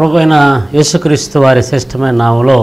ప్రభు అయిన యేసుక్రీస్తు వారి శ్రేష్టమైన నామంలో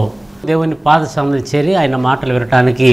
దేవుని పాద సన్నిధి చేరి ఆయన మాటలు వినటానికి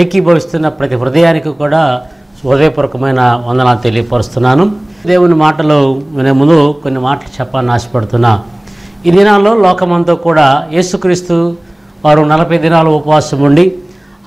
ఏకీభవిస్తున్న ప్రతి హృదయానికి కూడా హృదయపూర్వకమైన వందనాలు తెలియపరుస్తున్నాను. దేవుని మాటలు వినే ముందు కొన్ని మాటలు చెప్పాలని ఆశపడుతున్నా. ఈ దినాల్లో లోకమంతా కూడా యేసుక్రీస్తు వారు నలభై దినాలు ఉపవాసం ఉండి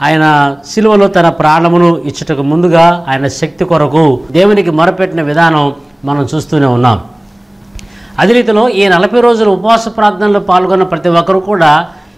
ఆయన సిలువలో తన ప్రాణమును ఇచ్చుటకు ముందుగా ఆయన శక్తి కొరకు దేవునికి మొరపెట్టిన విధానం మనం చూస్తూనే ఉన్నాం. అదే రీతిలో ఈ నలభై రోజుల ఉపవాస ప్రార్థనలో పాల్గొన్న ప్రతి ఒక్కరు కూడా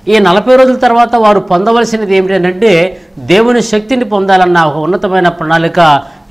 ఈ నలభై రోజుల తర్వాత వారు పొందవలసినది ఏమిటంటే దేవుని శక్తిని పొందాలన్న ఒక ఉన్నతమైన ప్రణాళిక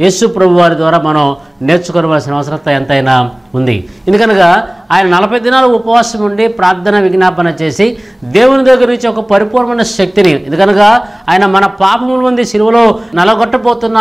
యేసు ప్రభు వారి ద్వారా మనం నేర్చుకోవలసిన అవసరత ఎంతైనా ఉంది. ఎందుకనగా ఆయన నలభై దినాలు ఉపవాసం ఉండి ప్రార్థన విజ్ఞాపన చేసి దేవుని దగ్గర నుంచి ఒక పరిపూర్ణమైన శక్తిని ఎందుకనగా ఆయన మన పాపముల మంది సిలువలో నలగొట్టబోతున్న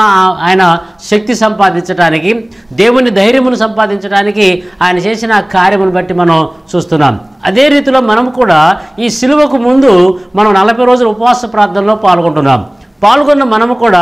ఆయన శక్తి సంపాదించడానికి దేవుని ధైర్యమును సంపాదించడానికి ఆయన చేసిన కార్యమును బట్టి మనం చూస్తున్నాం. అదే రీతిలో మనం కూడా ఈ సిలువకు ముందు మనం నలభై రోజుల ఉపవాస ప్రార్థనలో పాల్గొంటున్నాం. పాల్గొన్న మనము కూడా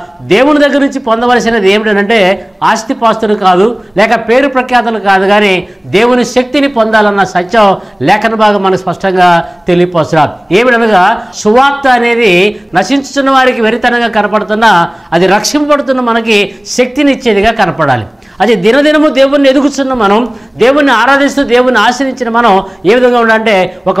దేవుని దగ్గర నుంచి పొందవలసినది ఏమిటంటే ఆస్తిపాస్తులు కాదు లేక పేరు ప్రఖ్యాతలు కాదు కానీ దేవుని శక్తిని పొందాలన్న సత్యం లేఖన భాగం మనకు స్పష్టంగా తెలియపరుస్తున్నారు ఏమిటనగా సువార్త అనేది నశించుతున్న వారికి వెరితనంగా కనపడుతున్నా అది రక్షింపబడుతున్న మనకి శక్తిని ఇచ్చేదిగా కనపడాలి. అది దినదినము దేవుణ్ణి ఎదుగుతున్న మనం దేవుణ్ణి ఆరాధిస్తూ దేవుణ్ణి ఆశ్రయించిన మనం ఏ విధంగా ఉండాలంటే ఒక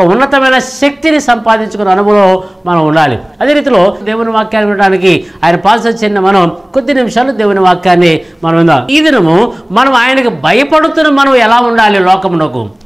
ఉన్నతమైన శక్తిని సంపాదించుకున్న అనుభవం మనం ఉండాలి. అదే రీతిలో దేవుని వాక్యాన్ని వినడానికి ఆయన పాల్సొచ్చిన మనం కొద్ది నిమిషాలు దేవుని వాక్యాన్ని మనం విందాం. ఈ దినము మనం ఆయనకు భయపడుతున్న మనం ఎలా ఉండాలి లోకమునకు?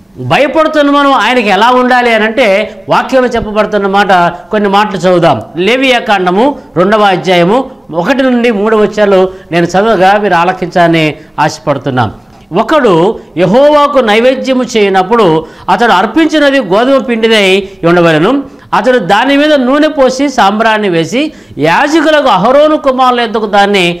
భయపడుతున్న మనం ఆయనకి ఎలా ఉండాలి అని అంటే వాక్యంలో చెప్పబడుతున్న మాట కొన్ని మాటలు చదువుదాం. లేవియా కాండము రెండవ అధ్యాయము ఒకటి నుండి మూడు వచ్చాలు నేను చదువుగా మీరు ఆలకించాలని ఆశపడుతున్నాం. ఒకడు యహోవాకు నైవేద్యము చేయనప్పుడు అతడు అర్పించినది గోధుమ పిండిదై ఉండవలను. అతడు దాని మీద నూనె పోసి సాంబ్రాన్ని వేసి యాజకులకు అహరోను కుమారుల ఎందుకు దాన్ని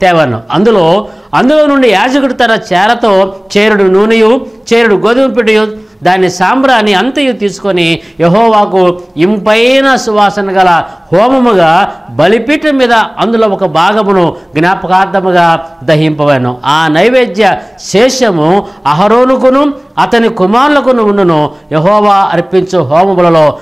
తేవను. అందులో అందులో నుండి యాజకుడు తన చేరతో చేరుడు నూనెయు చేరుడు గోధుమ పిండియు దాని సాంబ్రాన్ని అంతయు తీసుకొని యహోవాకు ఇంపైన సువాసన గల హోమముగా బలిపీఠం మీద అందులో ఒక భాగమును జ్ఞాపకార్థముగా దహింపవను. ఆ నైవేద్య శేషము అహరోనుకును అతని కుమారులకును ఉండును. యహోవా అర్పించు హోమములలో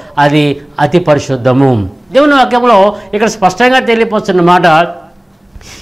అది అతి పరిశుద్ధము. దేవుని వాక్యంలో ఇక్కడ స్పష్టంగా తెలియపోతున్న మాట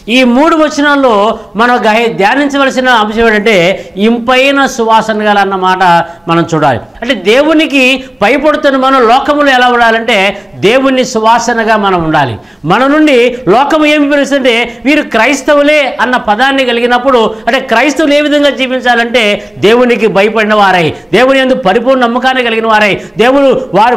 ఈ మూడు వచనాల్లో మనం గహ- ధ్యానించవలసిన అంశం ఏంటంటే ఇంపైన సువాసన గల అన్నమాట మనం చూడాలి. అంటే దేవునికి భయపడుతున్న మనం లోకములు ఎలా ఉండాలంటే దేవుని సువాసనగా మనం ఉండాలి. మన నుండి లోకము ఏమి పిలుస్తుంటే వీరు క్రైస్తవులే అన్న పదాన్ని కలిగినప్పుడు అంటే క్రైస్తవులు ఏ విధంగా జీవించాలంటే దేవునికి భయపడిన వారై దేవుని ఎందుకు పరిపూర్ణ నమ్మకాన్ని కలిగిన వారై దేవుడు వారు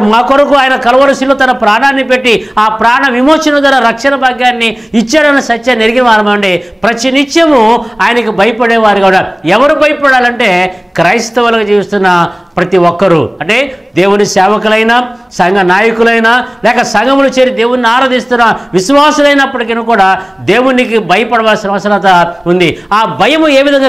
మా కొరకు ఆయన కలవరసిలో తన ప్రాణాన్ని పెట్టి ఆ ప్రాణ విమోచన ద్వారా రక్షణ భాగ్యాన్ని ఇచ్చాడన్న సత్యాన్ని ఎరిగిన వారమండి ప్రతి నిత్యము ఆయనకు భయపడేవారు కూడా. ఎవరు భయపడాలంటే క్రైస్తవులుగా జీవిస్తున్న ప్రతి ఒక్కరూ. అంటే దేవుని సేవకులైనా సంఘ నాయకులైనా లేక సంఘములు చేరి దేవుణ్ణి ఆరాధిస్తున్న విశ్వాసులైనప్పటికీ కూడా దేవునికి భయపడవలసిన అవసరత ఉంది. ఆ భయము ఏ విధంగా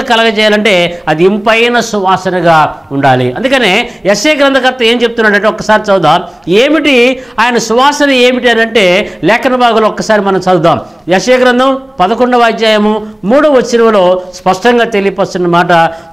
కలగజేయాలంటే అది ఇంపైన సువాసనగా ఉండాలి. అందుకనే ఎస్ఏ గ్రంథకర్త ఏం చెప్తున్నాడంటే ఒక్కసారి చదువుదాం. ఏమిటి? ఆయన సువాసన ఏమిటి అని అంటే లేఖన భాగంలో ఒక్కసారి మనం చదువుదాం. యశయ గ్రంథం పదకొండవ అధ్యాయము మూడవ వచ్చినలో స్పష్టంగా తెలియపరుస్తున్న మాట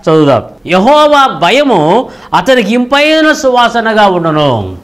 చదువుదాం. యహోవా భయము అతనికి ఇంపైన సువాసన సువాసనగా ఉండను.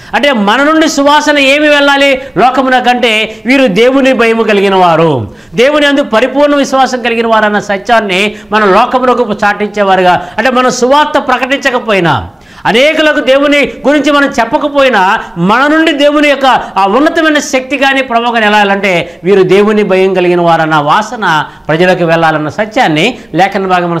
అంటే మన నుండి సువాసన ఏమి వెళ్ళాలి? లోకమున కంటే వీరు దేవుని భయము కలిగిన వారు దేవుని అందు పరిపూర్ణ విశ్వాసం కలిగిన వారు అన్న సత్యాన్ని మన లోకమునకు చాటించేవారుగా. అంటే మనం సువార్త ప్రకటించకపోయినా అనేకులకు దేవుని గురించి మనం చెప్పకపోయినా మన నుండి దేవుని యొక్క ఆ ఉన్నతమైన శక్తి కానీ ప్రముఖం వెళ్ళాలంటే వీరు దేవుని భయం కలిగిన వారన్న వాసన ప్రజలకు వెళ్ళాలన్న సత్యాన్ని లేఖన భాగం మనం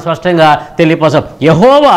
స్పష్టంగా తెలియపోసాం యహోవా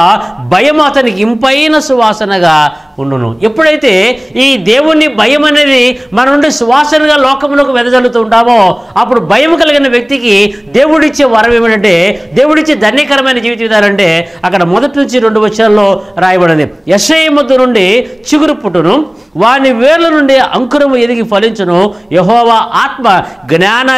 భయం అతనికి ఇంపైన సువాసనగా ఉండును. ఎప్పుడైతే ఈ దేవుని భయం అనేది మన నుండి సువాసనగా లోకములకు వెదజల్లుతూ ఉంటామో అప్పుడు భయం కలిగిన వ్యక్తికి దేవుడిచ్చే వరం ఏమిటంటే దేవుడిచ్చే ధన్యకరమైన జీవిత విధానంటే అక్కడ మొదటి నుంచి రెండు వచ్చాల్లో రాయబడింది. యశయ ముద్దు నుండి చిగురు పుట్టును వాని వేర్ల నుండి అంకురము ఎదిగి ఫలించును. యహోవా ఆత్మ జ్ఞాన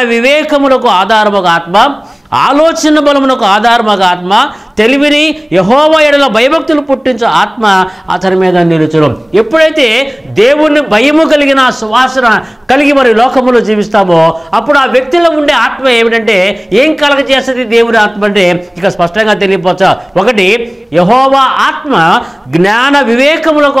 వివేకములకు ఆధారముగా ఆత్మ ఆలోచన బలమునకు ఆధారముగా ఆత్మ తెలివిని యహోవ ఎడల భయభక్తులు పుట్టించే ఆత్మ అతని మీద నిలుచును. ఎప్పుడైతే దేవుణ్ణి భయము కలిగిన సువాసన కలిగి మరి లోకములో జీవిస్తామో అప్పుడు ఆ వ్యక్తిలో ఉండే ఆత్మ ఏమిటంటే ఏం కలగజేస్తుంది దేవుని ఆత్మ అంటే ఇక స్పష్టంగా తెలియపోవచ్చు? ఒకటి యహోవా ఆత్మ జ్ఞాన వివేకములకు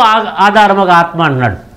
ఆ- ఆధారముగా ఆత్మ అన్నాడు.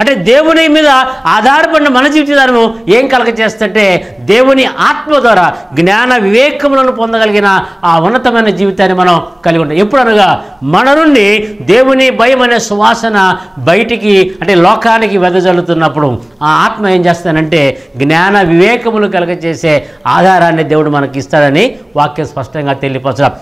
అంటే దేవుని మీద ఆధారపడిన మన జీవితాలను ఏం కలగ చేస్తుంటే దేవుని ఆత్మ ద్వారా జ్ఞాన వివేకములను పొందగలిగిన ఆ ఉన్నతమైన జీవితాన్ని మనం కలిగి ఉంటాం ఎప్పుడు అనగా మన నుండి దేవుని భయం అనే సువాసన బయటికి అంటే లోకానికి వెదజల్లుతున్నప్పుడు ఆ ఆత్మ ఏం చేస్తానంటే జ్ఞాన వివేకములు కలగజేసే ఆధారాన్ని దేవుడు మనకి ఇస్తాడని వాక్యం స్పష్టంగా తెలియపరచడం.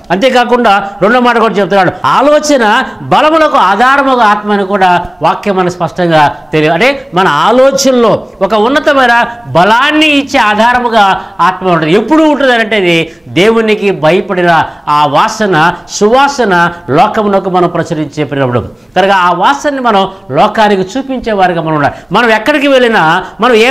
అంతేకాకుండా రెండో మాట కూడా చెప్తున్నాడు. ఆలోచన బలములకు ఆధారముగా ఆత్మ అని కూడా వాక్యం మనకు స్పష్టంగా తెలియ అంటే మన ఆలోచనలో ఒక ఉన్నతమైన బలాన్ని ఇచ్చే ఆధారముగా ఆత్మ ఉంటుంది. ఎప్పుడు ఉంటుంది అంటే దేవునికి భయపడిన ఆ వాసన సువాసన లోకమునకు మనం ప్రచురించే ప్రచురించేటప్పుడు కనుక ఆ వాసనని మనం లోకానికి చూపించే వారిగా మనం ఉండాలి. మనం ఎక్కడికి వెళ్ళినా మనం ఏ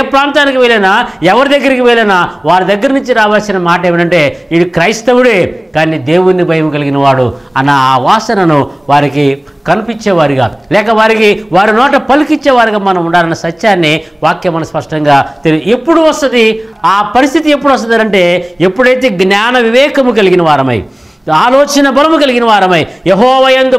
ప్రాంతానికి వెళ్ళినా ఎవరి దగ్గరికి వెళ్ళినా వారి దగ్గర నుంచి రావాల్సిన మాట ఏమిటంటే ఇది క్రైస్తవుడే కానీ దేవుణ్ణి భయం కలిగిన వాడు అన్న ఆ వాసనను వారికి కనిపించేవారిగా. లేక వారికి వారి నోట పలికిచ్చేవారిగా మనం ఉండాలన్న సత్యాన్ని వాక్యం మనం స్పష్టంగా తెలియదు ఎప్పుడు వస్తుంది? ఆ పరిస్థితి ఎప్పుడు వస్తుంది అంటే ఎప్పుడైతే జ్ఞాన వివేకము కలిగిన వారమై. ఆలోచన బలము కలిగిన వారమై యహోవయందు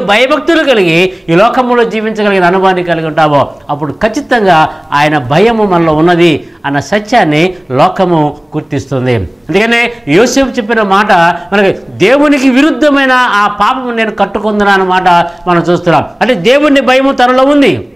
భయభక్తులు కలిగి ఈ లోకములో జీవించగలిగిన అనుభవాన్ని కలిగి ఉంటామో అప్పుడు ఖచ్చితంగా ఆయన భయము మనలో ఉన్నది అన్న సత్యాన్ని లోకము గుర్తిస్తుంది. అందుకనే యోసేపు చెప్పిన మాట మనకి దేవునికి విరుద్ధమైన ఆ పాపము నేను కట్టుకుందునా అన్నమాట మనం చూస్తున్నాం. అంటే దేవుని భయము తనలో ఉంది.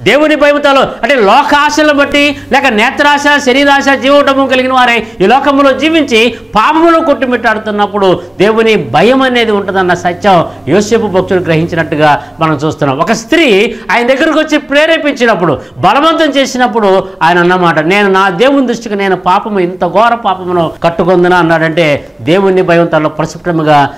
దేవుని భయముతాలో అంటే లోకాశలను బట్టి లేక నేత్రాశ శరీరాశ జీవటము కలిగిన వారే ఈ లోకములో జీవించి పాపములో కొట్టుమిట్టాడుతున్నప్పుడు దేవుని భయం అనేది ఉంటుందన్న సత్యం యోసేపు భక్తుడు గ్రహించినట్టుగా మనం చూస్తున్నాం. ఒక స్త్రీ ఆయన దగ్గరకు వచ్చి ప్రేరేపించినప్పుడు బలవంతం చేసినప్పుడు ఆయన అన్నమాట నేను నా దేవుని దృష్టికి నేను పాపము ఇంత ఘోర పాపమును కట్టుకుందునా? అన్నాడంటే దేవుని భయం తనలో ప్రస్ఫుటముగా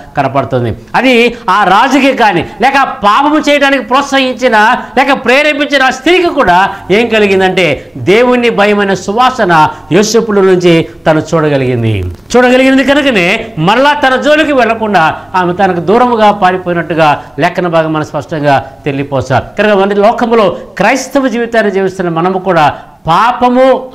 కనపడుతుంది. అది ఆ రాజుకి కానీ లేక పాపము చేయడానికి ప్రోత్సహించిన లేక ప్రేరేపించిన ఆ స్త్రీకి కూడా ఏం కలిగిందంటే దేవుని భయమైన సువాసన యోసేపుల నుంచి తను చూడగలిగింది. చూడగలిగింది కనుకనే మళ్ళా తన జోలికి వెళ్ళకుండా ఆమె తనకు దూరముగా పారిపోయినట్టుగా లెక్కన భాగం మనం స్పష్టంగా తెలియపోసారు. కనుక మన లోకంలో క్రైస్తవ జీవితాన్ని జీవిస్తున్న మనము కూడా పాపము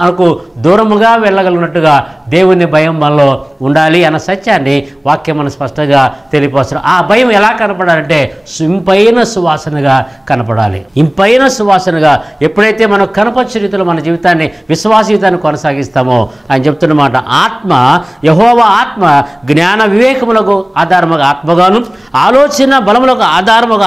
మనకు దూరముగా వెళ్ళగలిగినట్టుగా దేవుని భయం మనలో ఉండాలి అన్న సత్యాన్ని వాక్యం మనం స్పష్టంగా తెలియపరుస్తారు. ఆ భయం ఎలా కనపడాలంటే ఇంపైన సువాసనగా కనపడాలి. ఇంపైన సువాసనగా ఎప్పుడైతే మనం కనపచ్చే రీతిలో మన జీవితాన్ని విశ్వాస జీవితాన్ని కొనసాగిస్తామో ఆయన చెప్తున్నమాట ఆత్మ యహోవ ఆత్మ జ్ఞాన వివేకములకు ఆధారముగా ఆత్మగాను ఆలోచన బలములకు ఆధారముగా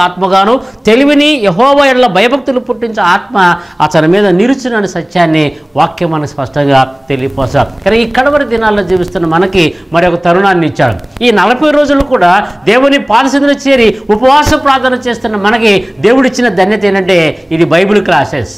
ఆత్మగాను తెలివిని యహోవ ఎడల భయభక్తులు పుట్టించే ఆత్మ అతని మీద నిరుచునని సత్యాన్ని వాక్యం మనకు స్పష్టంగా తెలియపోసారు కానీ ఈ కడవరి దినాల్లో జీవిస్తున్న మనకి మరి ఒక తరుణాన్ని ఇచ్చాడు. ఈ నలభై రోజులు కూడా దేవుని పాలసీలో చేరి ఉపవాస ప్రార్థన చేస్తున్న మనకి దేవుడిచ్చిన ధన్యత ఏంటంటే ఇది బైబిల్ క్లాసెస్.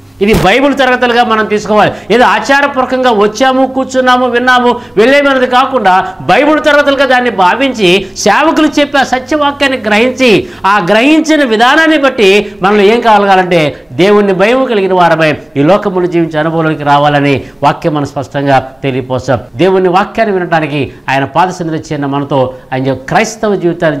ఇది బైబిల్ తరగతులుగా మనం తీసుకోవాలి. ఏదో ఆచారపూర్వకంగా వచ్చాము కూర్చున్నాము విన్నాము వెళ్ళేమన్నది కాకుండా బైబిల్ తరగతులుగా దాన్ని భావించి సేవకులు చెప్పే సత్యవాక్యాన్ని గ్రహించి ఆ గ్రహించిన విధానాన్ని బట్టి మనలో ఏం కావాలంటే దేవుణ్ణి భయం కలిగిన వారమై ఈ లోకములు జీవించే అనుభవంలోకి రావాలని వాక్యం మనం స్పష్టంగా తెలియపోస్తాం. దేవుని వాక్యాన్ని వినడానికి ఆయన పాదసన్నిధి చేరిన మనతో ఆయన క్రైస్తవ జీవితాన్ని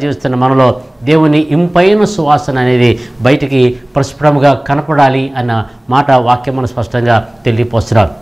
జీవిస్తున్న మనలో దేవుని ఇంపైన సువాసన అనేది బయటికి ప్రస్ఫుటముగా కనపడాలి అన్న మాట వాక్యం మనం స్పష్టంగా తెలియపోస్తున్నారు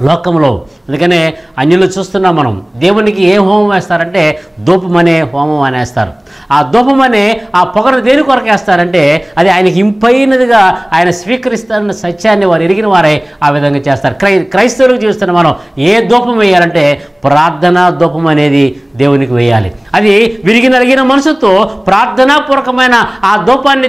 లోకంలో అందుకనే అన్యులు చూస్తున్నాం మనం. దేవునికి ఏ హోమం వేస్తారంటే దూపం అనే హోమం అనేస్తారు. ఆ దూపం అనే ఆ పొగను దేని కొరకు వేస్తారంటే అది ఆయనకి ఇంపైనదిగా ఆయన స్వీకరిస్తారన్న సత్యాన్ని వారు ఎరిగిన వారే ఆ విధంగా చేస్తారు. క్రై క్రైస్తవులకు చూస్తున్న మనం ఏ ధూపం వేయాలంటే ప్రార్థన ధూపం అనేది దేవునికి వేయాలి. అది విరిగి నలిగిన మనసుతో ప్రార్థనాపూర్వకమైన ఆ ధూపాన్ని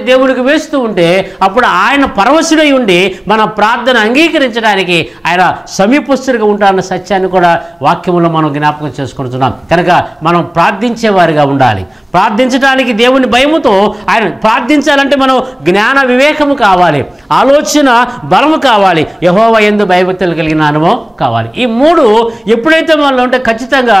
దేవునికి వేస్తూ ఉంటే అప్పుడు ఆయన పరవశుడై ఉండి మన ప్రార్థన అంగీకరించడానికి ఆయన సమీపస్తుడిగా ఉంటారన్న సత్యాన్ని కూడా వాక్యంలో మనం జ్ఞాపకం చేసుకుంటున్నాం. కనుక మనం ప్రార్థించేవారిగా ఉండాలి. ప్రార్థించడానికి దేవుని భయముతో ఆయన ప్రార్థించాలంటే మనం జ్ఞాన వివేకము కావాలి ఆలోచన బలము కావాలి యహోవ ఎందు భయభక్తులు కలిగిన అనుభవం కావాలి. ఈ మూడు ఎప్పుడైతే మనలో ఉంటే ఖచ్చితంగా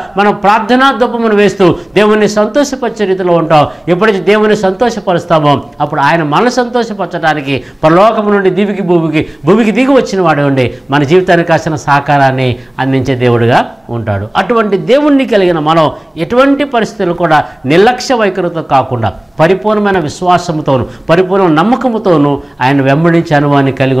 మనం ప్రార్థనా దుప్పమును వేస్తూ దేవుణ్ణి సంతోషపరిచే రీతిలో ఉంటాం. ఎప్పుడైతే దేవుని సంతోషపరుస్తామో అప్పుడు ఆయన మనల్ని సంతోషపరచడానికి పరలోకము నుండి దివికి భూమికి భూమికి దిగి వచ్చిన వాడు ఉండి మన జీవితానికి కాసిన సహకారాన్ని అందించే దేవుడుగా ఉంటాడు. అటువంటి దేవుణ్ణి కలిగిన మనం ఎటువంటి పరిస్థితులు కూడా నిర్లక్ష్య వైఖరితో కాకుండా పరిపూర్ణమైన విశ్వాసంతోనూ పరిపూర్ణ నమ్మకంతోనూ ఆయన వెంబడించే అనుభవాన్ని కలిగి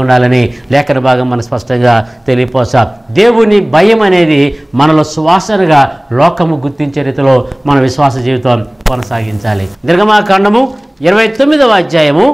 ఉండాలని లేఖన భాగం మనం స్పష్టంగా తెలియపోసా. దేవుని భయం అనేది మనలో సువాసనగా లోకము గుర్తించే రీతిలో మన విశ్వాస జీవితం కొనసాగించాలి. నిర్గమాకాండము ఇరవై తొమ్మిదవ అధ్యాయము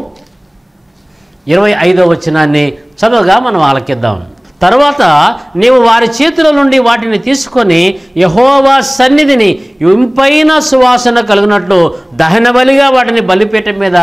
ఇరవై ఐదవ వచనాన్ని చదువుగా మనం ఆలకిద్దాం. తర్వాత నీవు వారి చేతుల నుండి వాటిని తీసుకొని యహోవా సన్నిధిని ఇంపైన సువాసన కలిగినట్లు దహన బలిగా వాటిని బలిపీఠం మీద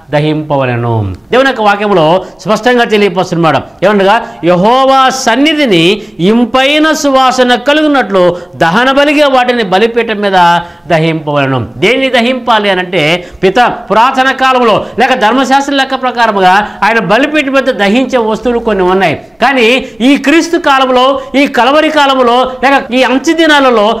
దహింపవలను. దేవుని యొక్క వాక్యంలో స్పష్టంగా తెలియపరుస్తున్నాడు ఏమనగా యహోవా సన్నిధిని ఇంపైన సువాసన కలిగినట్లు దహన బలిగా వాటిని బలిపీఠం మీద దహింపవలను. దేన్ని దహింపాలి అని అంటే పిత పురాతన కాలంలో లేక ధర్మశాస్త్ర లెక్క ప్రకారముగా ఆయన బలిపీఠం మీద దహించే వస్తువులు కొన్ని ఉన్నాయి. కానీ ఈ క్రీస్తు కాలంలో ఈ కలవరి కాలంలో లేక ఈ అంచె దినాలలో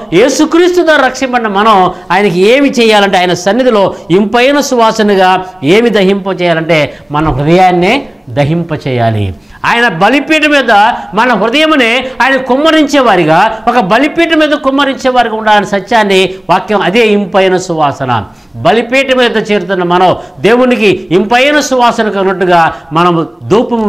యేసుక్రీస్తు ద్వారా రక్షింపడిన మనం ఆయనకి ఏమి చేయాలంటే ఆయన సన్నిధిలో ఇంపైన సువాసనగా ఏమి దహింప చేయాలంటే మన హృదయాన్నే దహింప చేయాలి ఆయన బలిపీఠం మీద మన హృదయమునే ఆయన కుమ్మరించేవారిగా ఒక బలిపీఠం మీద కుమ్మరించేవారిగా ఉండాలని సత్యాన్ని వాక్యం అదే ఇంపైన సువాసన. బలిపీఠం మీద చేరుతున్న మనం దేవునికి ఇంపైన సువాసన కన్నట్టుగా మనం ధూపము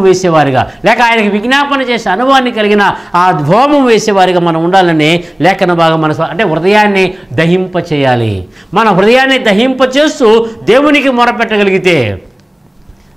వేసేవారిగా లేక ఆయనకి విజ్ఞాపన చేసే అనుభవాన్ని కలిగిన ఆ హోమం వేసేవారిగా మనం ఉండాలని లేఖన భాగం మన అంటే హృదయాన్ని దహింప చేయాలి మన హృదయాన్ని దహింప చేస్తూ దేవునికి మొరపెట్టగలిగితే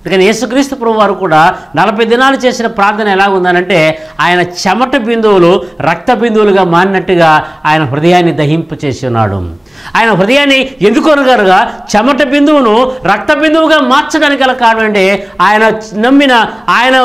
అందుకని యేసుక్రీస్తు ప్రభు వారు కూడా నలభై దినాలు చేసిన ప్రార్థన ఎలా ఉందనంటే ఆయన చెమట బిందువులు రక్త బిందువులుగా మారినట్టుగా ఆయన హృదయాన్ని దహింప చేసి ఉన్నాడు. ఆయన హృదయాన్ని ఎందుకు చెమట బిందువును రక్త బిందువుగా మార్చడానికి గల కారణం అంటే ఆయన నమ్మిన ఆయన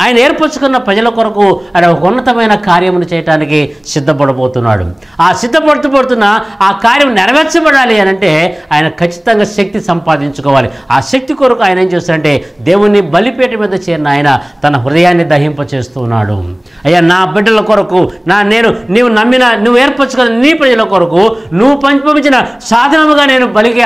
ఆయన ఏర్పరచుకున్న ప్రజల కొరకు ఆయన ఒక ఉన్నతమైన కార్యమును చేయటానికి సిద్ధపడబోతున్నాడు. ఆ సిద్ధపడుతుపడుతున్న ఆ కార్యం నెరవేర్చబడాలి అని అంటే ఆయన ఖచ్చితంగా శక్తి సంపాదించుకోవాలి. ఆ శక్తి కొరకు ఆయన ఏం చేస్తాడంటే దేవుని బలిపేట మీద చేరిన ఆయన తన హృదయాన్ని దహింప చేస్తున్నాడు. అయ్యా నా బిడ్డల కొరకు నా నేను నీవు నమ్మిన నువ్వు ఏర్పరచుకున్న నీ ప్రజల కొరకు నువ్వు పంచిపంచిన సాధనముగా నేను బలికి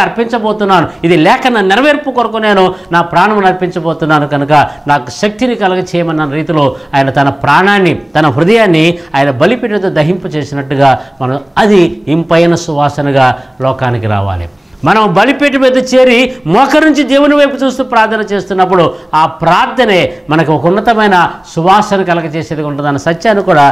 అర్పించబోతున్నాను. ఇది లేఖన నెరవేర్పు కొరకు నేను నా ప్రాణమును అర్పించబోతున్నాను కనుక నాకు శక్తిని కలగ చేయమన్న రీతిలో ఆయన తన ప్రాణాన్ని తన హృదయాన్ని ఆయన బలిపీఠతో దహింప చేసినట్టుగా మనం అది ఇంపైన సువాసనగా లోకానికి రావాలి. మనం బలిపీఠ మీద చేరి మోకరించి దేవుని వైపు చూస్తూ ప్రార్థన చేస్తున్నప్పుడు ఆ ప్రార్థనే మనకు ఒక ఉన్నతమైన సువాసన కలగజేసేది ఉంటుందన్న సత్యాన్ని కూడా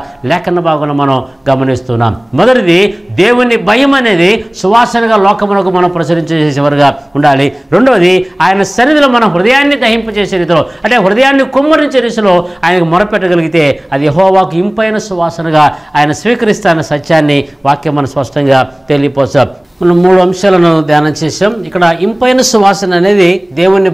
లేఖన భాగంలో మనం గమనిస్తున్నాం. మొదటిది దేవుని భయం అనేది సువాసనగా లోకమునకు మనం ప్రచురించేసేవారుగా ఉండాలి. రెండవది ఆయన సన్నిధిలో మన హృదయాన్ని దహింపచేసే రీతిలో అంటే హృదయాన్ని కుమ్మరించే రీతిలో ఆయనకు మొరపెట్టగలిగితే అది హోవాకు ఇంపైన సువాసనగా ఆయన స్వీకరిస్తాన సత్యాన్ని వాక్యం మనం స్పష్టంగా తెలియపోసాం. మనం మూడు అంశాలను ధ్యానం చేసాం ఇక్కడ ఇంపైన సువాసన అనేది దేవుని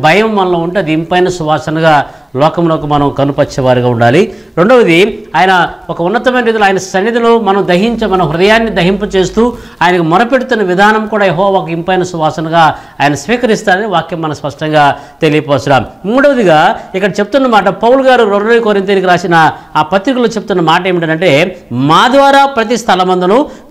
భయం మనలో ఉంటే అది ఇంపైన సువాసనగా లోకంలోకి మనం కనుపరిచేవారుగా ఉండాలి. రెండవది ఆయన ఒక ఉన్నతమైన రీతిలో ఆయన సన్నిధిలో మనం దహించ మన హృదయాన్ని దహింప చేస్తూ ఆయనకు మొరపెడుతున్న విధానం కూడా యహో ఒక ఇంపైన సువాసనగా ఆయన స్వీకరిస్తారని వాక్యం మనం స్పష్టంగా తెలియపరచడం మూడవదిగా ఇక్కడ చెప్తున్న మాట పౌల్ గారు రెండో కొరింతీనికి రాసిన ఆ పత్రికలో చెప్తున్న మాట ఏమిటంటే మా ద్వారా ప్రతి స్థలమందును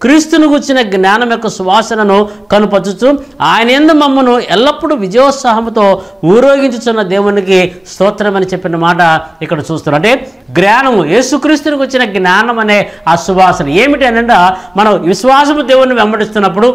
క్రీస్తును గుచ్చిన జ్ఞానం యొక్క సువాసనను కనుపరచుచు ఆయన ఎందు మమ్మను ఎల్లప్పుడూ విజయోత్సాహంతో ఊరేగించుచున్న దేవునికి స్తోత్రమని చెప్పిన మాట ఇక్కడ చూస్తున్నాం అంటే జ్ఞానము యేసుక్రీస్తునికి వచ్చిన జ్ఞానం అనే ఆ సువాసన ఏమిటి అనంటే మనం విశ్వాసము దేవుణ్ణి వెంబడిస్తున్నప్పుడు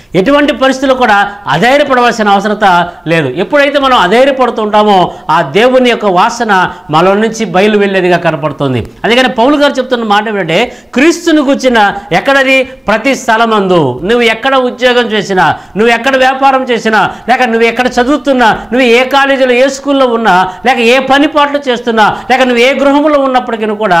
ఎటువంటి పరిస్థితులు కూడా అధైర్యపడవలసిన అవసరత లేదు. ఎప్పుడైతే మనం అధైర్యపడుతుంటామో ఆ దేవుని యొక్క వాసన మనలో నుంచి బయలు వెళ్ళేదిగా కనపడుతుంది. అందుకని పౌలు గారు చెప్తున్న మాట ఏంటంటే క్రీస్తుని కూర్చిన ఎక్కడది? ప్రతి స్థలమందు. నువ్వు ఎక్కడ ఉద్యోగం చేసినా నువ్వు ఎక్కడ వ్యాపారం చేసినా లేక నువ్వు ఎక్కడ చదువుతున్నా నువ్వు ఏ కాలేజీలో ఏ స్కూల్లో ఉన్నా లేక ఏ పని పాటలు చేస్తున్నా లేక నువ్వు ఏ గృహంలో ఉన్నప్పటికీ కూడా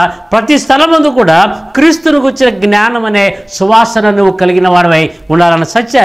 ప్రతి స్థలమందు కూడా క్రీస్తుని కూర్చిన జ్ఞానం అనే సువాసన నువ్వు కలిగిన వాడవై ఉండాలన్న సత్యాన్ని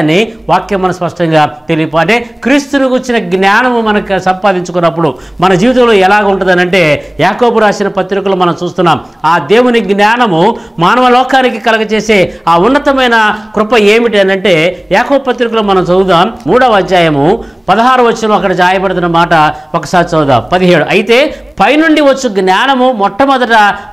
వాక్యం మనం స్పష్టంగా తెలియపు అంటే క్రీస్తుని గురించిన జ్ఞానము మనకు సంపాదించుకున్నప్పుడు మన జీవితంలో ఎలాగ ఉంటుందనంటే యాకోబు రాసిన పత్రికలు మనం చూస్తున్నాం ఆ దేవుని జ్ఞానము మానవ లోకానికి కలగచేసే ఆ ఉన్నతమైన కృప ఏమిటి అని అంటే యాకోబు పత్రికలో మనం చదువుదాం మూడవ అధ్యాయము పదహారు వచ్చిన అక్కడ జాయబడుతున్న మాట ఒకసారి చదువుదాం. పదిహేడు. అయితే పైనుండి వచ్చు జ్ఞానము మొట్టమొదట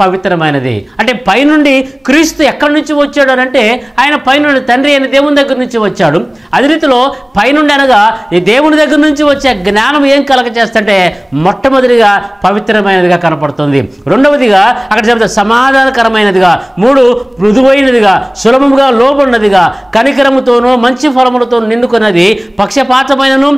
పవిత్రమైనది. అంటే పైనుండి క్రీస్తు ఎక్కడి నుంచి వచ్చాడు అని అంటే ఆయన పైనుండి తండ్రి అయిన దేవుని దగ్గర నుంచి వచ్చాడు. అదే రీతిలో పైనుండి అనగా ఈ దేవుని దగ్గర నుంచి వచ్చే జ్ఞానం ఏం కలగ చేస్తుంటే మొట్టమొదటిగా పవిత్రమైనదిగా కనపడుతుంది. రెండవదిగా అక్కడ చెబుతా సమాధానకరమైనదిగా మూడు మృదువైనదిగా సులభముగా లోబడినదిగా కనికరముతోనూ మంచి ఫలములతో నిండుకున్నది పక్షపాతమైనను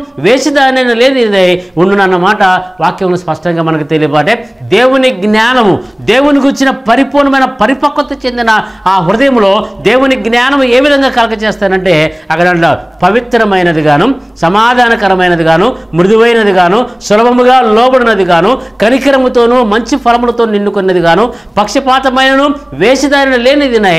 వేసిదానైన ఇది. ఉండునన్నమాట వాక్యంలో స్పష్టంగా మనకు తెలియబాటే దేవుని జ్ఞానము దేవుని గురించిన పరిపూర్ణమైన పరిపక్వత చెందిన ఆ హృదయంలో దేవుని జ్ఞానం ఏ విధంగా కలగచేస్తానంటే అక్కడ పవిత్రమైనది గాను సమాధానకరమైనది గాను మృదువైనది గాను సులభముగా లోబడినది గాను కనికరముతోనూ మంచి ఫలములతో నిన్నుకున్నది గాను పక్షపాతమైనను వేసిదారిన లేనిదినై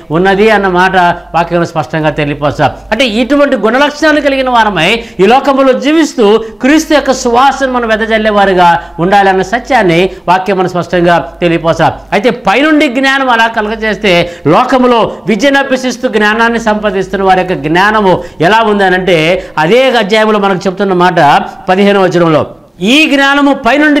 ఉన్నది అన్నమాట వాక్యం వాక్యంలో స్పష్టంగా తెలియపరచా అంటే ఇటువంటి గుణలక్షణాలు కలిగిన వారమై ఈ లోకంలో జీవిస్తూ క్రీస్తు యొక్క సువాసన మనం వెదజల్లేవారుగా ఉండాలన్న సత్యాన్ని వాక్యం మనం స్పష్టంగా తెలియపోసాం. అయితే పైనుండి జ్ఞానం అలా కలగజేస్తే లోకములో విద్యను అభ్యసిస్తూ జ్ఞానాన్ని సంపాదిస్తున్న వారి యొక్క జ్ఞానము ఎలా ఉందనంటే అదే అధ్యాయంలో మనకు చెప్తున్న మాట పదిహేను వచనంలో. ఈ జ్ఞానము పైనుండి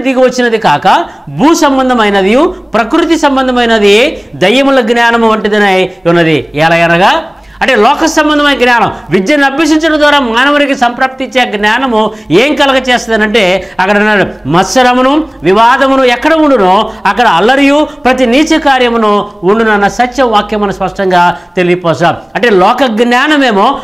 దిగి వచ్చినది కాక భూ సంబంధమైనది ప్రకృతి సంబంధమైనది దయ్యముల జ్ఞానము వంటిదినై ఉన్నది. ఎలా అనగా? అంటే లోక సంబంధమైన జ్ఞానం. విద్యను అభ్యసించడం ద్వారా మానవునికి సంప్రాప్తించే జ్ఞానము ఏం కలగ చేస్తుందంటే అక్కడ అన్నాడు మత్సరమును వివాదమును ఎక్కడ ఉండునో అక్కడ అల్లరియు ప్రతి నీచ కార్యమును ఉండునన్న సత్య వాక్యం మనం స్పష్టంగా తెలియపోసాం. అంటే లోక జ్ఞానమేమో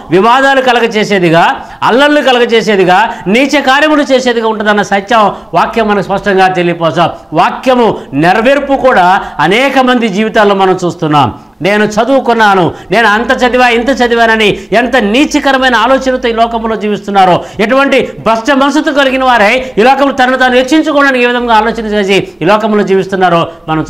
వివాదాలు కలగ చేసేదిగా అల్లర్లు కలగ చేసేదిగా నీచ కార్యములు చేసేదిగా ఉంటుందన్న సత్యం వాక్యం మనకు స్పష్టంగా తెలియపోసాం. వాక్యము నెరవేర్పు కూడా అనేక మంది జీవితాల్లో మనం చూస్తున్నాం. నేను చదువుకున్నాను నేను అంత చదివా ఇంత చదివానని ఎంత నీచికరమైన ఆలోచనతో ఈ లోకంలో జీవిస్తున్నారో ఎటువంటి భ్రష్ట మనసుతో కలిగిన వారే ఈ లోకంలో తనను తాను రక్షించుకోవడానికి ఏ విధంగా ఆలోచన చేసి ఈ లోకంలో జీవిస్తున్నారో మనం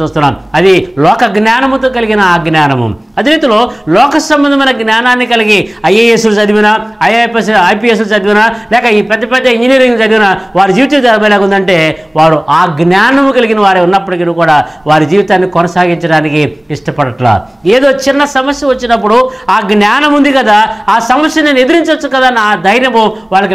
చూస్తున్నాం. అది లోక జ్ఞానముతో కలిగిన ఆ జ్ఞానము. అదే రీతిలో లోక సంబంధమైన జ్ఞానాన్ని కలిగి ఐఏఎస్లు చదివినా ఐఐఎస్ ఐపీఎస్లు చదివినా లేక ఈ పెద్ద పెద్ద ఇంజనీరింగ్ చదివినా వారి జీవితం ఎలాగ ఉందంటే వారు ఆ జ్ఞానము కలిగిన వారే ఉన్నప్పటికీ కూడా వారి జీవితాన్ని కొనసాగించడానికి ఇష్టపడట్లా. ఏదో చిన్న సమస్య వచ్చినప్పుడు ఆ జ్ఞానం ఉంది కదా ఆ సమస్య నేను ఎదిరించవచ్చు కదా నా ధైర్యము వాళ్ళకి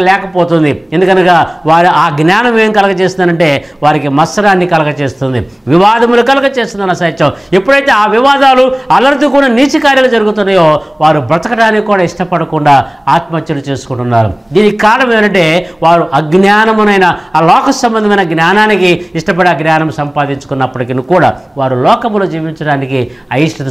లేకపోతుంది. ఎందుకనగా వారి ఆ జ్ఞానం ఏం కలగజేస్తుందంటే వారికి మత్సరాన్ని కలగజేస్తుంది వివాదములు కలగజేస్తుంది అన్న సత్యం ఎప్పుడైతే ఆ వివాదాలు అలరితో కూడా నీచి కార్యాలు జరుగుతున్నాయో వారు బ్రతకడానికి కూడా ఇష్టపడకుండా ఆత్మహత్యలు చేసుకుంటున్నారు. దీనికి కారణం ఏంటంటే వారు అజ్ఞానమునైన ఆ లోక సంబంధమైన జ్ఞానానికి ఇష్టపడే జ్ఞానం సంపాదించుకున్నప్పటికీ కూడా వారు లోకములో జీవించడానికి అయిష్టత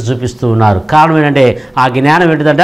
చూపిస్తూ ఉన్నారు. కారణం ఏంటంటే ఆ జ్ఞానం ఏంటిదంట?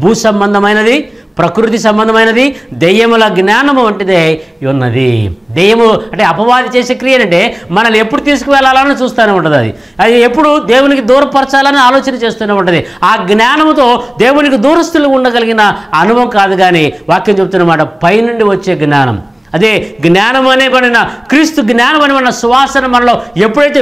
భూ సంబంధమైనది ప్రకృతి సంబంధమైనది దెయ్యముల జ్ఞానము వంటిదే ఉన్నది. దెయ్యము అంటే అపవాది చేసే క్రియ అంటే మనల్ని ఎప్పుడు తీసుకువెళ్ళాలని చూస్తూనే ఉంటుంది అది. అది ఎప్పుడు దేవునికి దూరపరచాలని ఆలోచన చేస్తూనే ఉంటుంది. ఆ జ్ఞానముతో దేవునికి దూరస్తులు ఉండగలిగిన అనుభవం కాదు కానీ వాక్యం చెప్తున్నమాట పైనుండి వచ్చే జ్ఞానం. అదే జ్ఞానం అనేబడిన క్రీస్తు జ్ఞానం అనేబడిన సువాసన మనలో ఎప్పుడైతే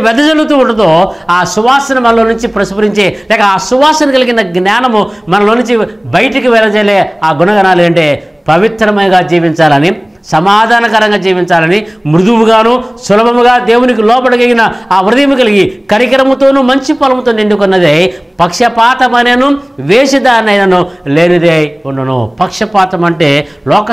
వెదజల్లుతూ ఉంటుందో ఆ సువాసన మనలో నుంచి ప్రస్ఫురించే లేక ఆ సువాసన కలిగిన జ్ఞానము మనలో నుంచి బయటికి వెదజల్లే ఆ గుణగణాలు ఏంటంటే పవిత్రమైగా జీవించాలని సమాధానకరంగా జీవించాలని మృదువుగాను సులభముగా దేవునికి లోపడగలిగిన ఆ హృదయం కలిగి కరికరముతోనూ మంచి పొలముతో నిండుకున్నదే పక్షపాతమనేను వేషధానైనను లేనిదే ఉండను పక్షపాతం అంటే లోక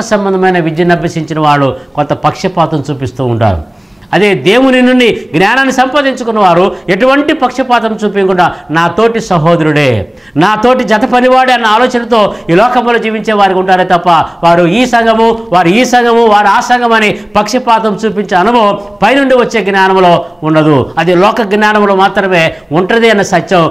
సంబంధమైన విద్యను అభ్యసించిన వాళ్ళు కొంత పక్షపాతం చూపిస్తూ ఉంటారు. అదే దేవుని నుండి జ్ఞానాన్ని సంపాదించుకున్న వారు ఎటువంటి పక్షపాతం చూపించకుండా నా తోటి సహోదరుడే నా తోటి జత పనివాడే అన్న ఆలోచనతో ఈ లోకంలో జీవించే వారికి ఉంటారే తప్ప వారు ఈ సంఘము వారు ఈ సంఘము వారు ఆ సంఘం అని పక్షపాతం చూపించే అనుభవం పైనుండి వచ్చే జ్ఞానంలో ఉండదు. అది లోక జ్ఞానంలో మాత్రమే ఉంటుంది అన్న సత్యం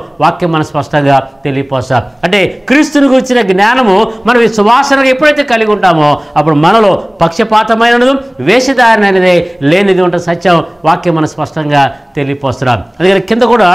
వాక్యం మనం స్పష్టంగా తెలియపోస్తాం. అంటే క్రీస్తుని గురించిన జ్ఞానము మనం ఈ సువాసనగా ఎప్పుడైతే కలిగి ఉంటామో అప్పుడు మనలో పక్షపాతమైనది వేషధారణైనది లేనిది ఉంటుంది సత్యం వాక్యం మనం స్పష్టంగా తెలియపోస్తున్నాం అందుకని కింద కూడా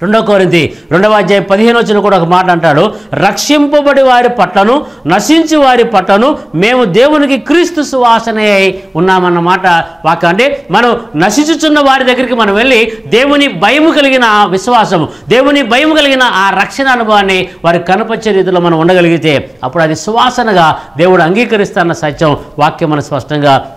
రెండో కోరింది రెండవ అధ్యాయం పదిహేను వచ్చిన కూడా ఒక మాట అంటాడు. రక్షింపబడి వారి పట్లను నశించి వారి పట్లను మేము దేవునికి క్రీస్తు సువాసనే అయి ఉన్నామన్న మాట వాక్యం అంటే మనం నశించుచున్న వారి దగ్గరికి మనం వెళ్ళి దేవుని భయము కలిగిన విశ్వాసము దేవుని భయము కలిగిన ఆ రక్షణ అనుభవాన్ని వారి కనపచ్చే రీతిలో మనం ఉండగలిగితే అప్పుడు అది సువాసనగా దేవుడు అంగీకరిస్తున్న సత్యం వాక్యం మనం స్పష్టంగా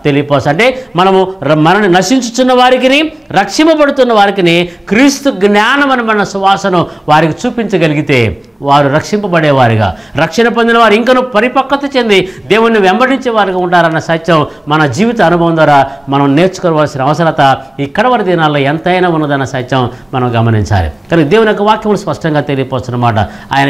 తెలియపోవచ్చు అంటే మనము ర- మనని నశించుచున్న వారికి రక్షింపబడుతున్న వారికి క్రీస్తు జ్ఞానం అని సువాసన వారికి చూపించగలిగితే వారు రక్షింపబడేవారుగా. రక్షణ పొందిన వారు ఇంకను పరిపక్వత చెంది దేవుణ్ణి వెంబడించే వారుగా ఉంటారన్న సత్యం మన జీవిత అనుభవం ద్వారా మనం నేర్చుకోవాల్సిన అవసరత ఈ కడవరి దినాల్లో ఎంతైనా ఉన్నదన్న సత్యం మనం గమనించాలి. కానీ దేవుని యొక్క వాక్యములు స్పష్టంగా తెలియపోతున్నమాట ఆయన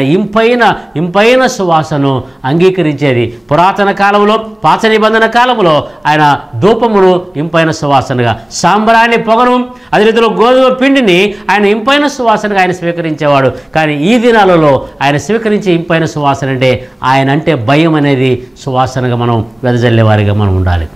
ఇంపైన ఇంపైన సువాసను అంగీకరించేది. పురాతన కాలంలో పాత నిబంధన కాలంలో ఆయన ధూపమును ఇంపైన సువాసనగా సాంబ్రాన్ని పొగను అదే రీతిలో గోధుమ పిండిని ఆయన ఇంపైన సువాసనగా ఆయన స్వీకరించేవాడు. కానీ ఈ దినాలలో ఆయన స్వీకరించి ఇంపైన సువాసన అంటే ఆయన అంటే భయం అనేది సువాసనగా మనం వెదజల్లేవారిగా మనం ఉండాలి.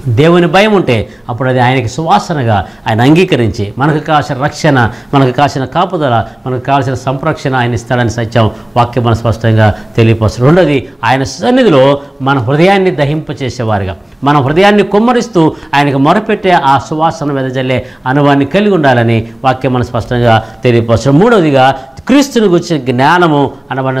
దేవుని భయం ఉంటే అప్పుడు అది ఆయనకి సువాసనగా ఆయన అంగీకరించి మనకు కావాల్సిన రక్షణ మనకు కావాల్సిన కాపుదల మనకు కావాల్సిన సంరక్షణ ఆయన ఇస్తాడని సత్యం వాక్యం మన స్పష్టంగా తెలియపరుస్తుంది. రెండోది ఆయన సన్నిధిలో మన హృదయాన్ని దహింపచేసేవారుగా మన హృదయాన్ని కుమ్మరిస్తూ ఆయనకు మొరపెట్టే ఆ సువాసన వెదజల్లే అనుభవాన్ని కలిగి ఉండాలని వాక్యం మన స్పష్టంగా తెలియపరుస్తుంది. మూడవదిగా క్రీస్తుని గురించిన జ్ఞానము అనబడిన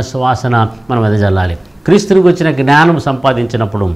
సువాసన మనం వెదజల్లాలి క్రీస్తుని గురించిన జ్ఞానం సంపాదించినప్పుడు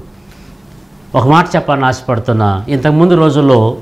ఒక మాట చెప్పాలని ఆశపడుతున్నా. ఇంతకుముందు రోజుల్లో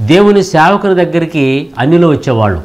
దేవుని సేవకుని దగ్గరికి అన్నిలో వచ్చేవాళ్ళు.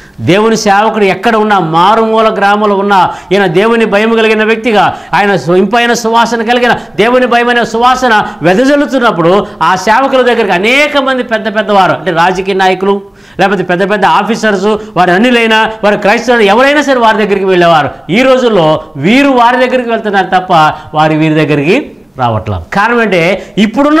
దేవుని సేవకుడు ఎక్కడ ఉన్నా మారుమూల గ్రామంలో ఉన్న ఈయన దేవుని భయం కలిగిన వ్యక్తిగా ఆయన ఇంపైన సువాసన కలిగిన దేవుని భయమైన సువాసన వెదజల్లుతున్నప్పుడు ఆ సేవకుల దగ్గరికి అనేక మంది పెద్ద పెద్దవారు అంటే రాజకీయ నాయకులు లేకపోతే పెద్ద పెద్ద ఆఫీసర్స్ వారి అన్నిలైనా వారి క్రైస్తవులు ఎవరైనా సరే వారి దగ్గరికి వెళ్ళేవారు. ఈ రోజుల్లో వీరు వారి దగ్గరికి వెళ్తున్నారు తప్ప వారి వీరి దగ్గరికి రావట్లా. కారణం అంటే ఇప్పుడున్న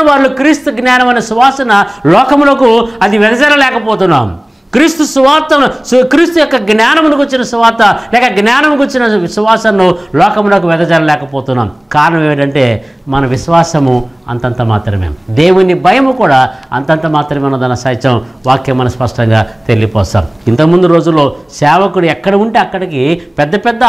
వాళ్ళు క్రీస్తు జ్ఞానం అనే సువాసన లోకములకు అది వెదజరలేకపోతున్నాం క్రీస్తు సువార్తను క్రీస్తు యొక్క జ్ఞానమునకు వచ్చిన సువార్త లేక జ్ఞానముకు వచ్చిన సువాసనను లోకమునకు వెదజరలేకపోతున్నాం కారణం ఏంటంటే మన విశ్వాసము అంతంత మాత్రమే. దేవుని భయము కూడా అంతంత మాత్రమే ఉన్నదన్న సత్యం వాక్యం మనం స్పష్టంగా తెలియపోస్తాం ఇంతకుముందు రోజుల్లో సేవకుడు ఎక్కడ ఉంటే అక్కడికి పెద్ద పెద్ద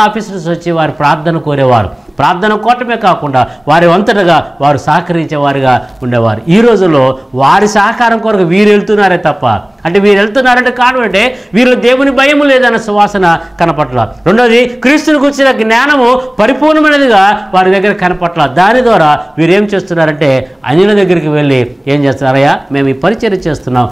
ఆఫీసర్స్ వచ్చి వారి ప్రార్థన కోరేవారు. ప్రార్థన కోటమే కాకుండా వారి వంతటగా వారు సహకరించేవారుగా ఉండేవారు. ఈ రోజుల్లో వారి సహకారం కొరకు వీరు వెళ్తున్నారే తప్ప అంటే వీరు వెళ్తున్నారంటే కారణం అంటే వీరు దేవుని భయం లేదన్న సువాసన కనపట్ల. రెండోది క్రీస్తుని కూర్చిన జ్ఞానము పరిపూర్ణమైనదిగా వారి దగ్గర కనపట్ల. దాని ద్వారా వీరు ఏం చేస్తున్నారంటే అనిల దగ్గరికి వెళ్ళి ఏం చేస్తున్నారయ్యా మేము ఈ పరిచయం చేస్తున్నాం.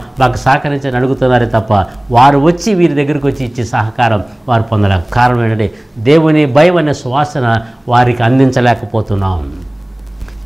మాకు సహకరించని అడుగుతున్నారే తప్ప వారు వచ్చి వీరి దగ్గరికి వచ్చి ఇచ్చే సహకారం వారు పొందలేక. కారణం ఏంటంటే దేవుని భయం అనే సువాసన వారికి అందించలేకపోతున్నాం.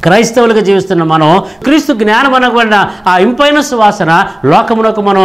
క్రైస్తవులుగా జీవిస్తున్న మనం క్రీస్తు జ్ఞానం అనబడిన ఆ ఇంపైన సువాసన లోకమునకు మనం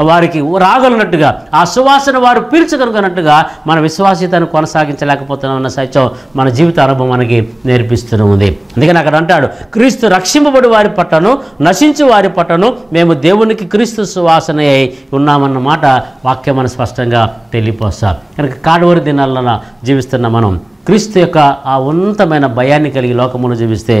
వారికి రాగలిగినట్టుగా ఆ సువాసన వారు పీల్చగలుగునట్టుగా మన విశ్వాసీతను కొనసాగించలేకపోతున్నామన్న సత్యం మన జీవిత అనుభవం మనకి నేర్పిస్తూనే ఉంది. అందుకని అక్కడ అంటాడు క్రీస్తు రక్షింపబడి వారి పట్టను నశించు వారి పట్టను మేము దేవునికి క్రీస్తు సువాసన అయి ఉన్నామన్న మాట వాక్యం మనం స్పష్టంగా తెలియపోస్తాం కనుక కాడవరి దినాలలో జీవిస్తున్న మనం క్రీస్తు యొక్క ఆ ఉన్నతమైన భయాన్ని కలిగి లోకమును జీవిస్తే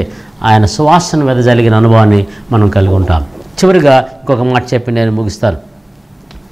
ఆయన సువాసన వెదజలిగిన అనుభవాన్ని మనం కలిగి ఉంటాం. చివరిగా ఇంకొక మాట చెప్పి నేను ముగిస్తాను.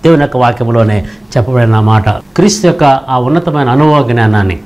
దేవుని యొక్క వాక్యంలోనే చెప్పబడిన మాట క్రీస్తు యొక్క ఆ ఉన్నతమైన అనుభవ జ్ఞానాన్ని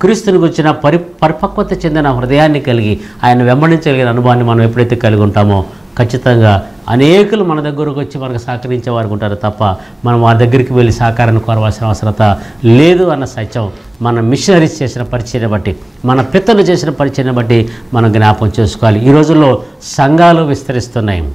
క్రీస్తుని గురించిన పరి పరిపక్వత చెందిన హృదయాన్ని కలిగి ఆయన వెంబడించగలిగిన అనుభవాన్ని మనం ఎప్పుడైతే కలిగి ఉంటామో ఖచ్చితంగా అనేకులు మన దగ్గరకు వచ్చి మనకు సహకరించే వారు ఉంటారు తప్ప మనం వారి దగ్గరికి వెళ్ళి సహకారాన్ని కోరవలసిన అవసరత లేదు అన్న సత్యం మన మిషనరీస్ చేసిన పరిచయం బట్టి మన పిత్తలు చేసిన పరిచయం బట్టి మనం జ్ఞాపకం చేసుకోవాలి. ఈ రోజుల్లో సంఘాలు విస్తరిస్తున్నాయి.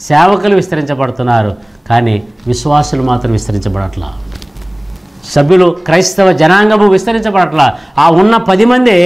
సేవకులు విస్తరించబడుతున్నారు. కానీ విశ్వాసులు మాత్రం విస్తరించబడట్లా. సభ్యులు క్రైస్తవ జనాంగము విస్తరించబడట్ల. ఆ ఉన్న పది మంది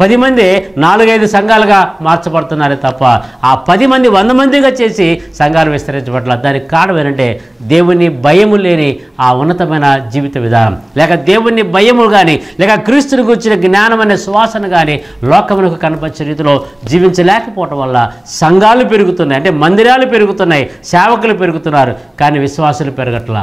పది మంది నాలుగైదు సంఘాలుగా మార్చబడుతున్నారే తప్ప ఆ పది మంది వంద మందిగా చేసి సంఘాలు విస్తరించబట్ల దానికి కారణం ఏంటంటే దేవుని భయము లేని ఆ ఉన్నతమైన జీవిత విధానం. లేక దేవుని భయము కానీ లేక క్రీస్తుని గురించిన జ్ఞానం అనే సువాసన కానీ లోకమునకు కనపరిచే రీతిలో జీవించలేకపోవటం వల్ల సంఘాలు పెరుగుతున్నాయి. అంటే మందిరాలు పెరుగుతున్నాయి సేవకులు పెరుగుతున్నారు కానీ విశ్వాసులు పెరగట్లా.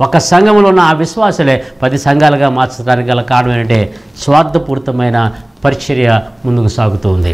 ఒక సంఘంలో ఉన్న ఆ విశ్వాసులే పది సంఘాలుగా మార్చడానికి గల కారణం ఏంటంటే స్వార్థపూరితమైన పరిచర్య ముందుకు సాగుతూ ఉంది.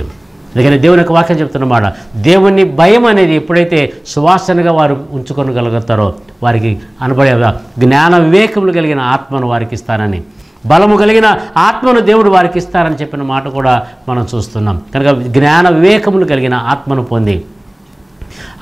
అందుకని దేవుని యొక్క వాక్యం చెప్తున్నమాట దేవుని భయం అనేది ఎప్పుడైతే సువాసనగా వారు ఉంచుకొనగలుగుతారో వారికి అనబడే జ్ఞాన వివేకములు కలిగిన ఆత్మను వారికి ఇస్తానని బలము కలిగిన ఆత్మను దేవుడు వారికి ఇస్తారని చెప్పిన మాట కూడా మనం చూస్తున్నాం. కనుక జ్ఞాన వివేకములు కలిగిన ఆత్మను పొంది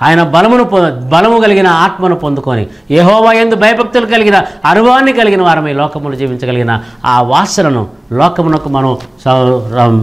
ఆయన బలమును బలము కలిగిన ఆత్మను పొందుకొని యెహోవా ఎందు భయభక్తులు కలిగిన అనుభవాన్ని కలిగిన వారమై లోకములు జీవించగలిగిన ఆ వాసనను లోకమునకు మనం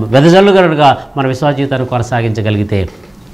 వెదజల్లుగలుగా మన విశ్వాస జీవితాన్ని కొనసాగించగలిగితే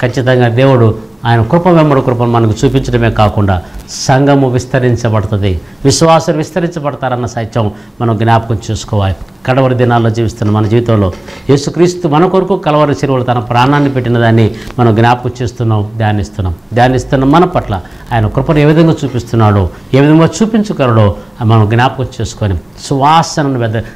ఖచ్చితంగా దేవుడు ఆయన కృప వెంబడి కృపను మనకు చూపించడమే కాకుండా సంఘము విస్తరించబడుతుంది. విశ్వాసం విస్తరించబడతారన్న సత్యం మనం జ్ఞాపకం చేసుకోవాలి. కడవరి దినాల్లో జీవిస్తున్న మన జీవితంలో యేసుక్రీస్తు మన కొరకు కలవరి చెరువులు తన ప్రాణాన్ని పెట్టిన దాన్ని మనం జ్ఞాపకం చేస్తున్నాం ధ్యానిస్తున్నాం. ధ్యానిస్తున్న మన పట్ల ఆయన కృపను ఏ విధంగా చూపిస్తున్నాడో ఏ విధంగా చూపించగలడో మనం జ్ఞాపకం చేసుకొని సువాసనను వెద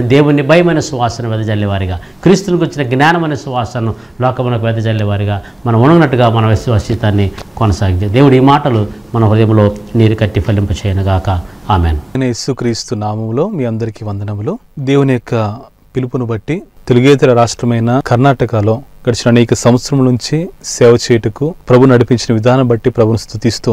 దేవుని భయమైన సువాసన వెదజల్లేవారిగా క్రీస్తుని వచ్చిన జ్ఞానమైన సువాసనను లోకమునకు వెదజల్లేవారిగా మనం ఉన్నట్టుగా విశ్వాసి జీవితాన్ని కొనసాగించే దేవుడి ఈ మాటలు మన హృదయంలో నీరు కట్టి ఫలింప చేయనుగాక ఆమెన్. నేను యేసుక్రీస్తు నామములో మీ అందరికీ వందనములు. దేవుని యొక్క పిలుపును బట్టి తెలుగేతర రాష్ట్రమైన కర్ణాటకలో గడిచిన అనేక సంవత్సరం నుంచి సేవ చేయుటకు ప్రభు నడిపించిన విధానం బట్టి ప్రభును స్థుతిస్తూ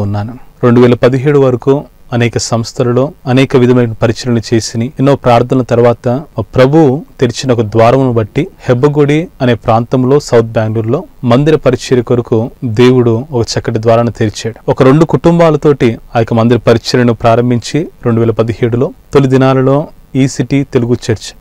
ఉన్నాను. రెండు వేల పదిహేడు వరకు అనేక సంస్థలలో అనేక విధమైన పరిచయలు చేసి ఎన్నో ప్రార్థనల తర్వాత ప్రభు తెరిచిన ఒక ద్వారమును బట్టి హెబ్బగుడి అనే ప్రాంతంలో సౌత్ బెంగళూరులో మందిర పరిచయ కొరకు దేవుడు ఒక చక్కటి ద్వారాను తెరిచాడు. ఒక రెండు కుటుంబాలతోటి ఆ యొక్క మందిర పరిచయను ప్రారంభించి రెండు వేల పదిహేడులో తొలి దినాలలో ఈ సిటీ తెలుగు చర్చ్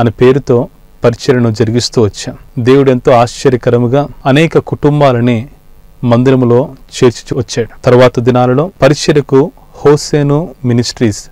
అనే పేరుతో పరిచయను జరిగిస్తూ వచ్చాం. దేవుడు ఎంతో ఆశ్చర్యకరముగా అనేక కుటుంబాలని మందిరములో చేర్చి వచ్చాడు. తర్వాత దినాలలో పరిచయకు హోసేను మినిస్ట్రీస్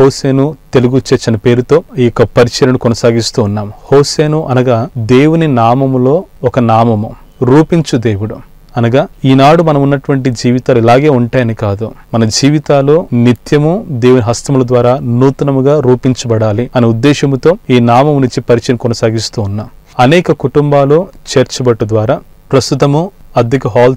హోసేను తెలుగు చర్చ్ అనే పేరుతో ఈ యొక్క పరిచయను కొనసాగిస్తూ ఉన్నాం. హోసేను అనగా దేవుని నామములో ఒక నామము రూపించు దేవుడు. అనగా ఈనాడు మనం ఉన్నటువంటి జీవితాలు ఇలాగే ఉంటాయని కాదు. మన జీవితాలు నిత్యము దేవుని హస్తముల ద్వారా నూతనముగా రూపించబడాలి అనే ఉద్దేశముతో ఈ నామము నుంచి పరిచయం కొనసాగిస్తూ ఉన్నాం. అనేక కుటుంబాలు చర్చ్ బట్టు ద్వారా ప్రస్తుతము అద్దెకు హాల్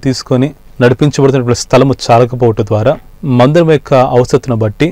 తీసుకొని నడిపించబడుతున్న స్థలము చాలకపోవటం ద్వారా మందిరం యొక్క అవసరతను బట్టి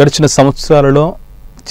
గడిచిన సంవత్సరాలలో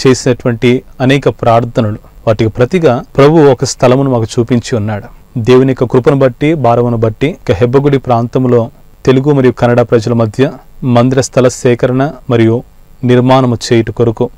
చేసినటువంటి అనేక ప్రార్థనలు వాటికి ప్రతిగా ప్రభు ఒక స్థలమును మాకు చూపించి ఉన్నాడు. దేవుని యొక్క కృపను బట్టి భారమును బట్టి ఇక హెబ్బగుడి ప్రాంతంలో తెలుగు మరియు కన్నడ ప్రజల మధ్య మందిర స్థల సేకరణ మరియు నిర్మాణము చేయుట కొరకు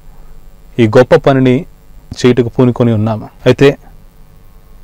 ఈ గొప్ప పనిని చేయుటకు పూనుకొని ఉన్నాము. అయితే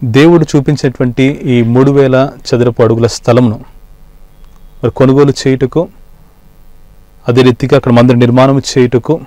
దేవుడు చూపించినటువంటి ఈ మూడు వేల చదరపు అడుగుల స్థలమును మరి కొనుగోలు చేయుటకు అదే రీతిగా అక్కడ మందిర నిర్మాణం చేయుటకు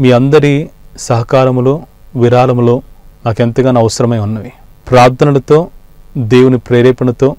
మీ అందరి సహకారములో విరాళములో నాకు ఎంతగానో అవసరమై ఉన్నవి. ప్రార్థనలతో దేవుని ప్రేరేపణతో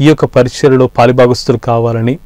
ఈ యొక్క పరిచయలో పాలిభాగస్తులు కావాలని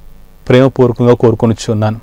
ప్రేమపూర్వకంగా కోరుకొనిచున్నాను.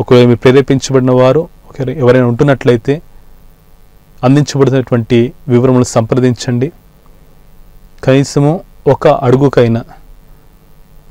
ఒకవేళ మీరు ప్రేరేపించబడిన వారు ఒకవేళ ఎవరైనా ఉంటున్నట్లయితే అందించబడినటువంటి వివరములు సంప్రదించండి. కనీసము ఒక అడుగుకైనా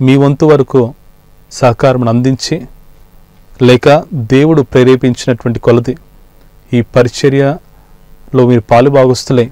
మీ వంతు వరకు సహకారం అందించి లేక దేవుడు ప్రేరేపించినటువంటి కొలది ఈ పరిచర్యలో మీరు పాలుభాగస్తులై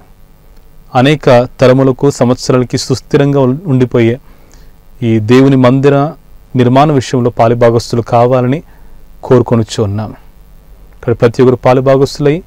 అనేక తరములకు సంవత్సరాలకి సుస్థిరంగా ఉం- ఉండిపోయే ఈ దేవుని మందిర నిర్మాణ విషయంలో పాలిభాగస్తులు కావాలని కోరుకొనిచ్చి ఉన్నాం. ఇక్కడ ప్రతి ఒక్కరు పాలిభాగస్తులై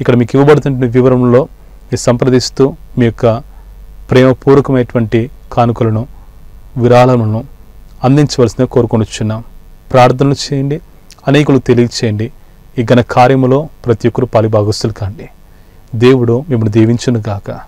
ఇక్కడ మీకు ఇవ్వబడుతున్న వివరంలో మీరు సంప్రదిస్తూ మీ యొక్క ప్రేమపూర్వకమైనటువంటి కానుకలను విరాళములను అందించవలసిందిగా కోరుకొనిచున్నాం ప్రార్థనలు చేయండి. అనేకులు తెలియచేయండి. ఈ ఘన కార్యములో ప్రతి ఒక్కరు పాలిభాగస్తులు కాండి. దేవుడు మిమ్మల్ని దీవించును గాక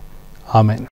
ఆమెన్.